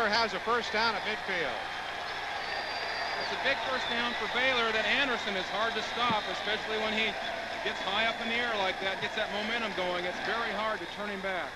Baylor has a first down at midfield. It's a big first down for Baylor that Anderson is hard to stop, especially when he gets high up in the air like that, gets that momentum going. It's very hard to turn him back.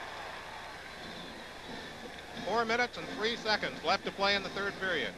Four minutes and three seconds left to play in the third period.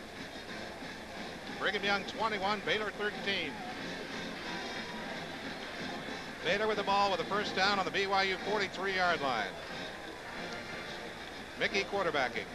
Brigham Young 21, Baylor 13. Baylor with the ball with a first down on the BYU 43-yard line. Muecke quarterbacking.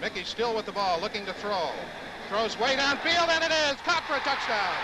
Muecke still with the ball, looking to throw. Throws way downfield, and it is caught for a touchdown.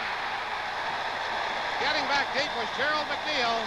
Getting back deep was Gerald McNeil.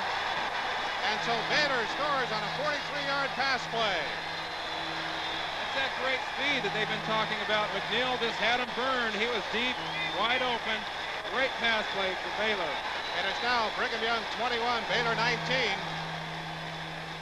And so Baylor scores on a 43-yard pass play. That's that great speed that they've been talking about. McNeil just had him burned. He was deep, wide open. Great pass play for Baylor. And It is now Brigham Young 21, Baylor 19.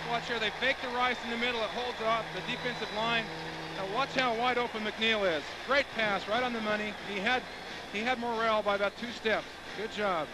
Watch here, they fake the Rice in the middle. It holds off the defensive line. Now watch how wide open McNeil is. Great pass, right on the money. He had he had Morrell by about two steps. Good job.